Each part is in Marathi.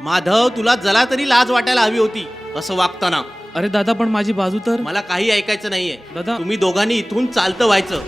माधव तुला जला तरी लाज वाटायला हवी होती असं वागताना. अरे दादा पण माझी बाजू तर? मला काही ऐकायचं नाहीये. दादा. तुम्ही दोघांनी इथून चालतं व्हायचं.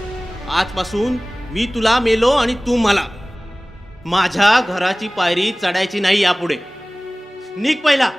आजपासून मी तुला मेलो आणि तू मला. माझ्या घराची पायरी चढायची नाही यापुढे. निघ पहिला.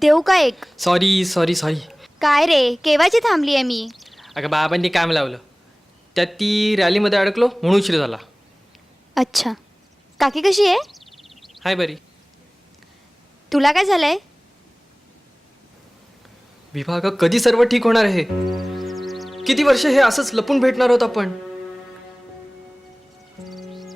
देऊ का एक? सॉरी सॉरी सॉरी काय रे? केव्हाची थांबली आहे मी? अगं बाबांनी काम लावलं. त्यात ती रॅलीमध्ये अडकलो म्हणून उशीर झाला. अच्छा. काकी कशी आहे? हाय बरी. तुला काय झालंय? विभाग कधी सर्व ठीक होणार आहे? किती वर्ष हे असंच लपून भेटणार आहोत आपण?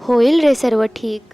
होईल रे सर्व ठीक.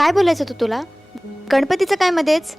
काय बोलायचं होतं तुला? गणपतीचं काय मध्येच?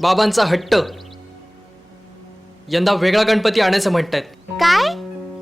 बाबांचा हट्ट. यंदा वेगळा गणपती आणायचं म्हणतायत. काय?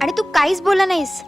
आणि तू काहीच बोलला नाहीस.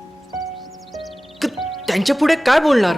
क- त्यांच्या पुढे काय बोलणार?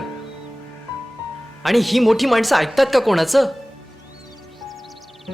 आणि ही मोठी माणसं ऐकतात का कोणाचं?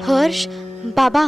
हर्ष बाबा.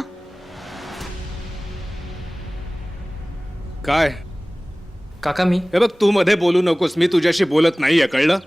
काय? काका मी हे बघ तू मध्ये बोलू नकोस. मी तुझ्याशी बोलत नाहीये कळलं?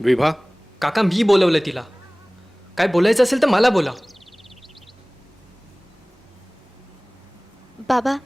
विभा? काका मी बोलवलं तिला. काय बोलायचं असेल तर मला बोला. बाबा.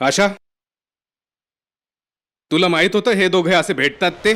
आशा? तुला माहीत होतं हे दोघे असे भेटतात ते?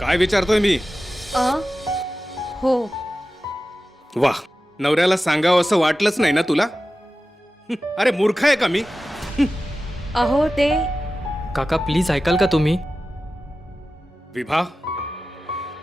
काय विचारतोय मी? हो. वा नवऱ्याला सांगावं असं वाटलंच नाही ना तुला? अरे मूर्ख आहे का मी? अहो ते काका प्लीज ऐकाल का तुम्ही? विभा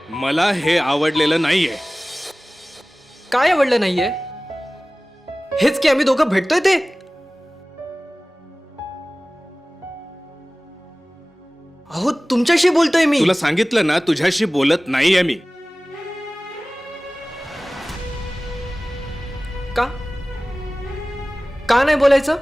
मला हे आवडलेलं नाहीये. काय आवडलं नाहीये? हेच की आम्ही दोघं भेटतोय ते? अहो तुमच्याशी बोलतोय मी. तुला सांगितलं ना तुझ्याशी बोलत नाहीये मी. का? का नाही बोलायचं?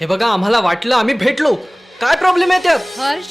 हे बघा आम्हाला वाटलं आम्ही भेटलो. काय प्रॉब्लेम आहे त्यात? हर्ष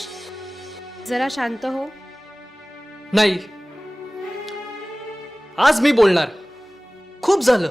जरा शांत हो. नाही. आज मी बोलणार. खूप झालं.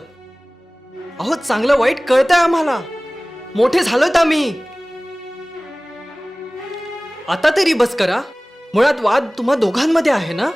अहो चांगलं वाईट कळतंय आम्हाला. मोठे झालोत आम्ही. आता तरी बस करा. मुळात वाद तुम्हा दोघांमध्ये आहे ना?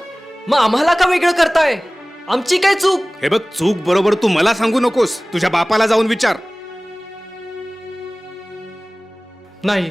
मग आम्हाला का वेगळं करताय? आमची काय चूक? हे बघ चूक बरोबर तू मला सांगू नकोस. तुझ्या बापाला जाऊन विचार. नाही.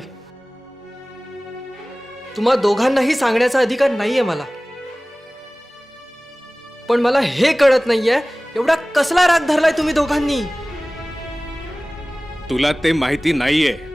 तुम्हा दोघांनाही सांगण्याचा अधिकार नाहीये मला. पण मला हे कळत नाहीये एवढा कसला राग धरलाय तुम्ही दोघांनी? तुला ते माहिती नाहीये.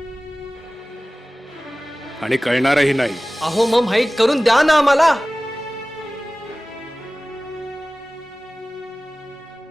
आणि कळणारही नाही. अहो मग माहीत करून द्या ना आम्हाला.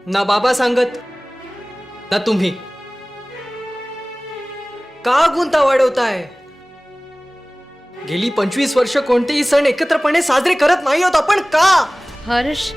ना बाबा सांगत ना तुम्ही. का गुंता वाढवताय? गेली पंचवीस वर्ष कोणतेही सण एकत्रपणे साजरे करत नाही आहोत आपण का? हर्ष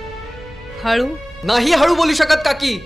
हळू. नाही हळू बोलू शकत काकी.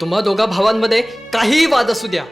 तुम्हा दोघा भावांमध्ये काहीही वाद असू द्या.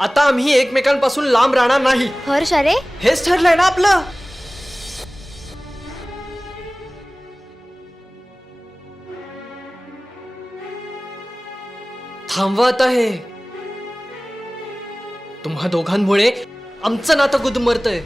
आता आम्ही एकमेकांपासून लांब राहणार नाही. हर्ष अरे हेच ठरलंय ना आपलं. थांबवत आहे. तुम्हा दोघांमुळे आमचं नातं गुदमरतय.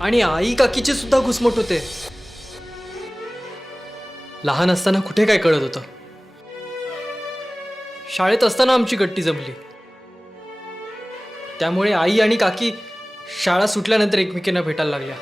आणि आई काकीची सुद्धा घुसमट होते. लहान असताना कुठे काय कळत होतं? शाळेत असताना आमची गट्टी जमली. त्यामुळे आई आणि काकी शाळा सुटल्यानंतर एकमेकींना भेटायला लागल्या.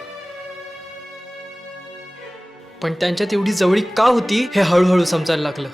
पण त्यांच्यात एवढी जवळीक का होती हे हळूहळू समजायला लागलं.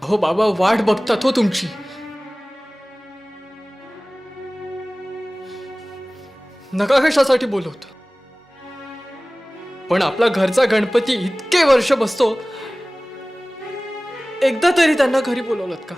हो बाबा वाट बघतात हो तुमची. नका कशासाठी बोलवत. पण आपला घरचा गणपती इतके वर्ष बसतो एकदा तरी त्यांना घरी बोलवलं का?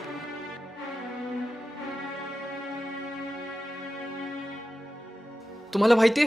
तुम्हाला माहितीये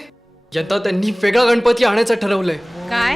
यंदा त्यांनी वेगळा गणपती आणायचं ठरवलंय. काय?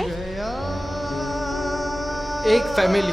एक फॅमिली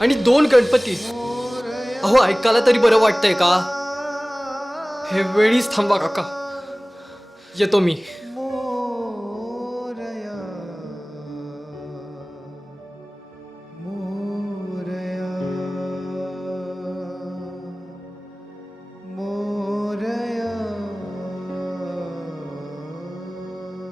आणि दोन गणपती. अहो ऐकायला तरी बरं वाटतंय का? हे वेळीच थांबा काका. येतो मी.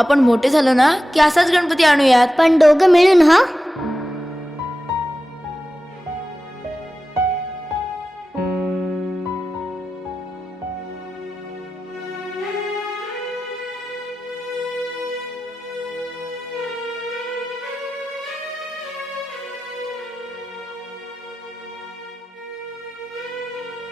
आपण मोठे झालो ना की असाच गणपती आणूयात? पण दोघं मिळून हा?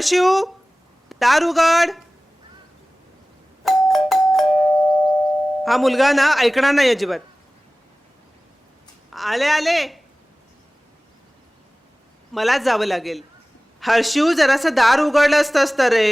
हर्षू दार उघड हा मुलगा ना ऐकणार नाही अजिबात. आले आले. मलाच जावं लागेल. हर्षिव जरासं दार उघडलं असतं असतं रे.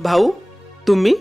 भाऊ तुम्ही?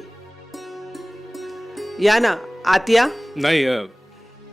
या ना आत या नाही अ,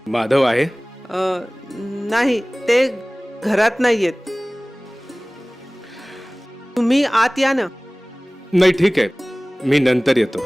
माधव आहे? अ, नाही ते घरात नाही आहेत तुम्ही आत या ना. नाही ठीक आहे. मी नंतर येतो.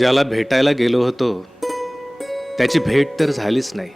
ज्याला भेटायला गेलो होतो त्याची भेट तर झालीच नाही.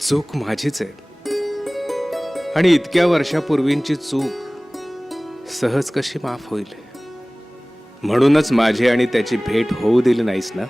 चूक माझीच आहे. आणि इतक्या वर्षापूर्वींची चूक सहज कशी माफ होईल? म्हणूनच माझी आणि त्याची भेट होऊ दिली नाहीस ना?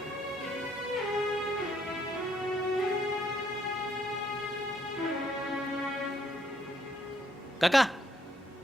काका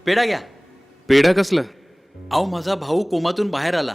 पेढा घ्या. पेढा कसला? अहो माझा भाऊ कोमातून बाहेर आला.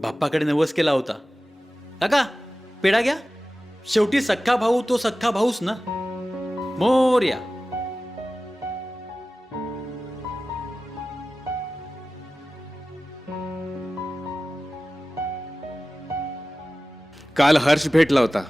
बाप्पाकडे नवस केला होता. काका पेढा घ्या. शेवटी सख्खा भाऊ तो सख्खा भाऊच ना. मोर्या. काल हर्ष भेटला होता.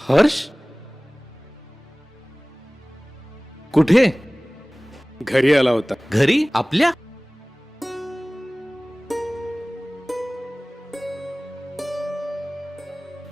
हर्ष? कुठे? घरी आला होता. घरी? आपल्या?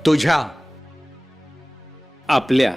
तुझ्या. आपल्या.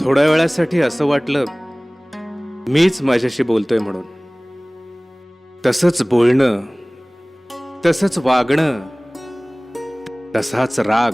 थोड्या वेळासाठी असं वाटलं मीच माझ्याशी बोलतोय म्हणून. तसंच बोलणं तसंच वागणं तसाच राग.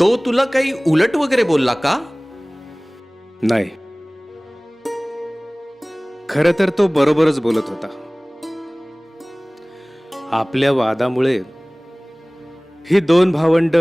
तो तुला काही उलट वगैरे बोलला का? नाही. खर तर तो बरोबरच बोलत होता. आपल्या वादामुळे ही दोन भावंड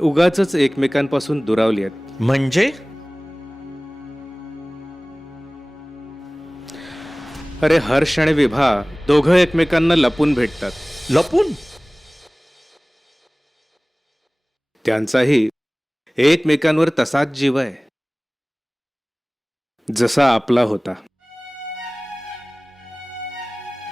उगाच एकमेकांपासून दुरावली आहेत. म्हणजे? अरे हर्ष आणि विभा दोघं एकमेकांना लपून भेटतात. लपून? त्यांचाही एकमेकांवर तसाच जीव आहे. जसा आपला होता.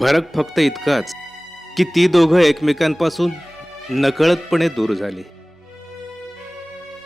फरक फक्त इतकाच की ती दोघं एकमेकांपासून नकळतपणे दूर झाली.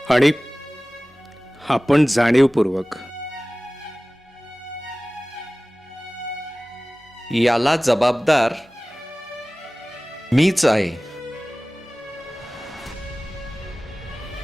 आणि आपण जाणीवपूर्वक याला जबाबदार मीच आहे.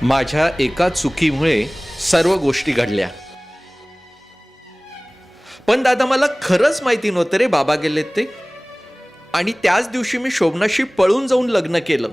माझ्या एका चुकीमुळे सर्व गोष्टी घडल्या. पण दादा मला खरंच माहिती नव्हतं रे बाबा गेलेत ते. आणि त्याच दिवशी मी शोभनाशी पळून जाऊन लग्न केलं.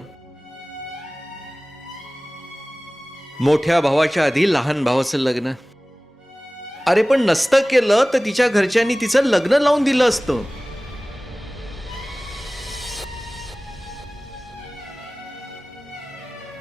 मोठ्या भावाच्या आधी लहान भावाचं लग्न. अरे पण नसतं केलं तर तिच्या घरच्यांनी तिचं लग्न लावून दिलं असतं.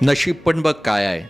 नशीब पण बघ काय आहे.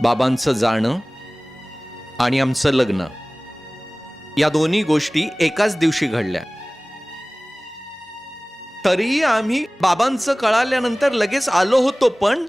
बाबांचं जाणं आणि आमचं लग्न. या दोन्ही गोष्टी एकाच दिवशी घडल्या. तरीही आम्ही बाबांचं कळाल्यानंतर लगेच आलो होतो पण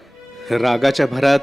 रागाच्या भरात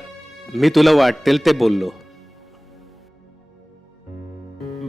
मी तुला वाटेल ते बोललो.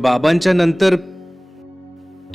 बाबांच्या नंतर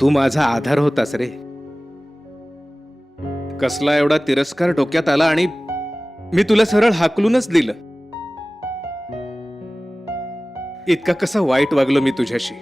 तू माझा आधार होतास रे. कसला एवढा तिरस्कार डोक्यात आला आणि मी तुला सरळ हाकलूनच दिलं. इतका कसा वाईट वागलो मी तुझ्याशी.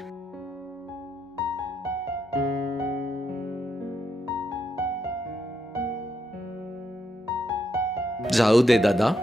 जाऊ दे दादा.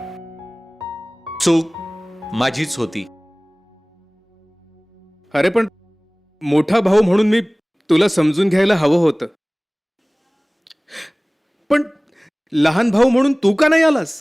चूक माझीच होती. अरे पण मोठा भाऊ म्हणून मी तुला समजून घ्यायला हवं होतं. पण लहान भाऊ म्हणून तू का नाही आलास?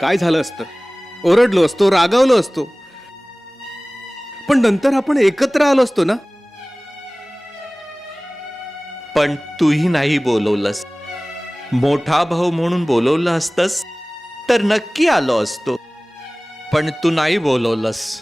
काय झालं असतं? ओरडलो असतो रागावलो असतो. पण नंतर आपण एकत्र आलो असतो ना? पण तूही नाही बोलवलंस. मोठा भाऊ म्हणून बोलवलं असतंस तर नक्की आलो असतो. पण तू नाही बोलवलंस.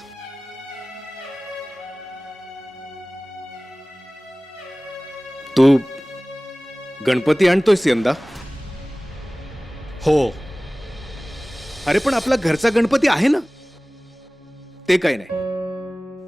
तू गणपती आणतोयस यंदा? हो. अरे पण आपला घरचा गणपती आहे ना? ते काय नाही.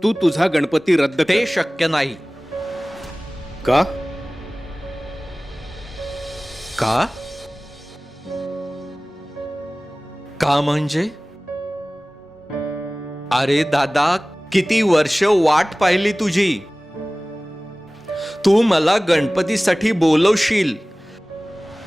तू तुझा गणपती रद्द ते कर. शक्य नाही. का? का? का म्हणजे? अरे दादा किती वर्ष वाट पाहिली तुझी? तू मला गणपतीसाठी बोलवशील.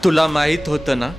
तुला माहीत होतं ना?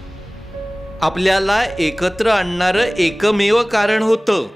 आपल्याला एकत्र आणणारं एकमेव कारण होतं.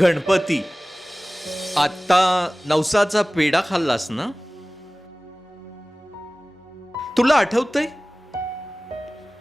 गणपती. आत्ता नवसाचा पेढा खाल्लास ना? तुला आठवतंय?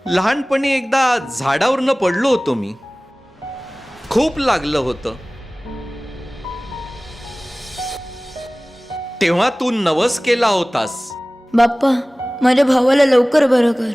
लहानपणी एकदा झाडावरनं पडलो होतो मी. खूप लागलं होतं. तेव्हा तू नवस केला होतास. बाप्पा माझ्या भावाला लवकर बरं कर.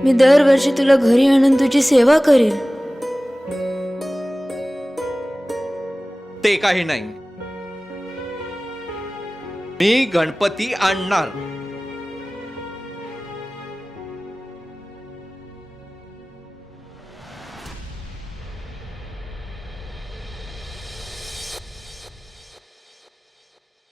मी दरवर्षी तुला घरी आणून तुझी सेवा करेन. ते काही नाही. मी गणपती आणणार.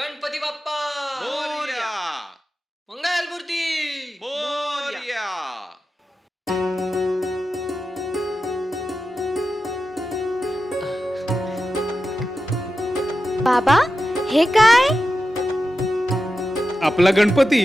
गणपती बाप्पा! मंगल मूर्ती बाबा हे काय? आपला गणपती.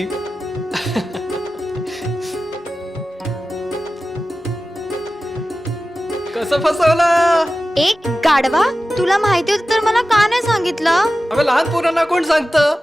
कसं फसवलं? एक गाडवा तुला माहिती होत तर मला का नाही सांगितलं? अगं लहान पोरांना कोण सांगतं?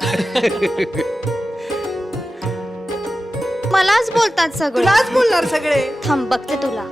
मलाच बोलतात सगळे. तुलाच बोलणार सगळे? थांब बघते तुला.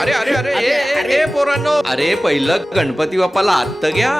अरे अरे अरे पोरांनो. अरे पहिलं गणपती बाप्पाला आत्त घ्या.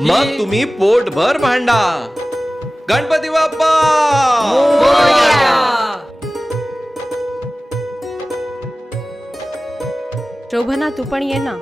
मग तुम्ही पोटभर भांडा. गणपती बाप्पा! शोभना तू पण ये ना.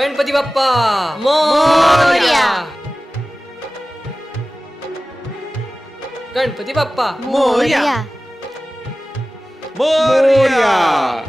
गणपती बाप्पा! मोरया! गणपती बाप्पा! मोरया! मोरया!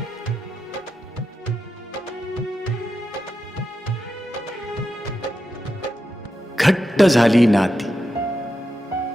घट्ट झाली नाती.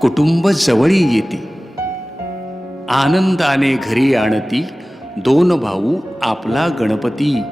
कुटुंब जवळी येती. आनंदाने घरी आणती दोन भाऊ आपला गणपती.